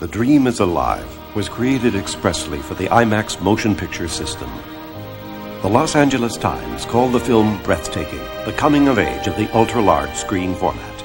The Dream is Alive was created expressly for the IMAX motion picture system. The Los Angeles Times called the film breathtaking, the coming of age of the ultra large screen format.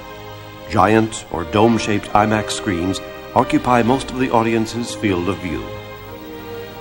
Giant or dome shaped IMAX screens occupy most of the audience's field of view.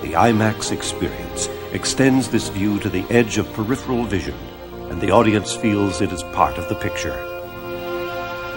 The IMAX experience extends this view to the edge of peripheral vision, and the audience feels it is part of the picture.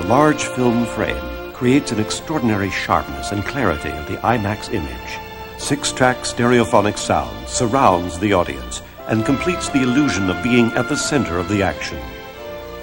The large film frame creates an extraordinary sharpness and clarity of the IMAX image. Six track stereophonic sound surrounds the audience and completes the illusion of being at the center of the action.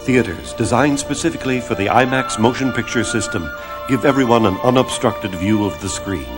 Theaters designed specifically for the IMAX motion picture system give everyone an unobstructed view of the screen.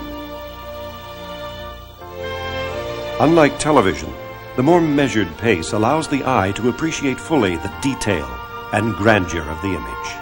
Unlike television, the more measured pace allows the eye to appreciate fully the detail and grandeur of the image.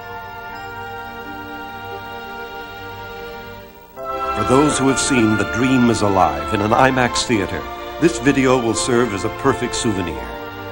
For those who have seen The Dream is Alive in an IMAX theater, this video will serve as a perfect souvenir.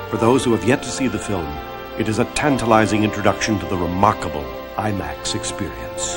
For those who have yet to see the film, it is a tantalizing introduction to the remarkable IMAX experience.